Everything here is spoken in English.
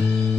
thank